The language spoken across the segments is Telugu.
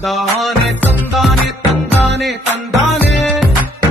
తందానే తందానే తందానే తందానే.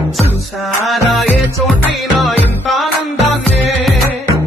చూసారా ఏ చోటైనా ఇంత ఆనందాన్నే?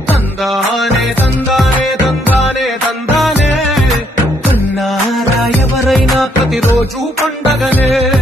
తందానే తందానే తందానే తందానే. కన్నారా ఎవరైనా ప్రతిరోజు పండగనే?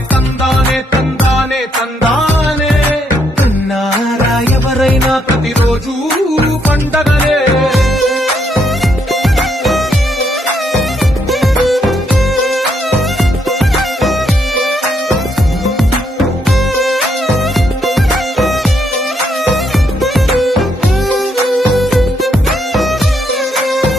తందానే తందానే తందానే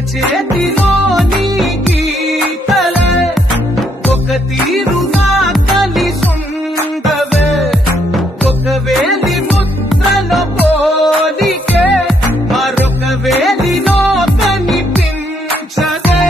ఒక చేతిలో గీతలే. ఒక తీరుగా కలిసుండవే. ఒక వేలి ముద్రలో పోలికే. మరొక వేలిలో కనిపించదే.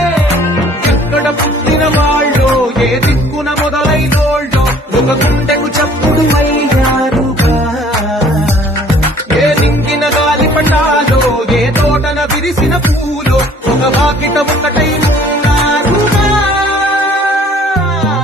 ఎక్కడ పుట్టిన వాళ్ళు ఏ దిక్కున మొదలైనోళ్ళో ఒక గుండెకు చప్పుడు అయ్యారుగా ఒకటై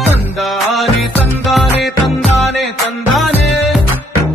తందానే తందానే తందానే తందానే.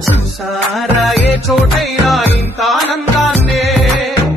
చూసారా ఏ చోటైనా ఇంత ఆనందాన్నే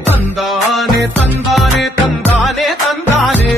తందానే తందానే తందానే తందానే.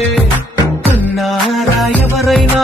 కన్నారా ఎవరైనా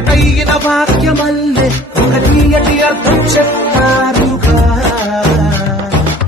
ఒకటైన వాక్యమల్లే ఒక తీయటి అర్థం చెప్తారుగా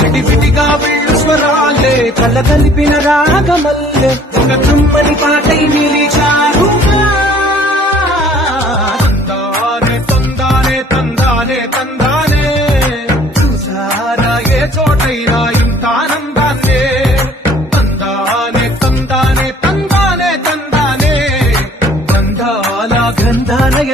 విడివిడిగా వీళ్ళు స్వరాలే కళ్ళ కలిపిన రాగమల్లే ఒక కమ్మని పాటైన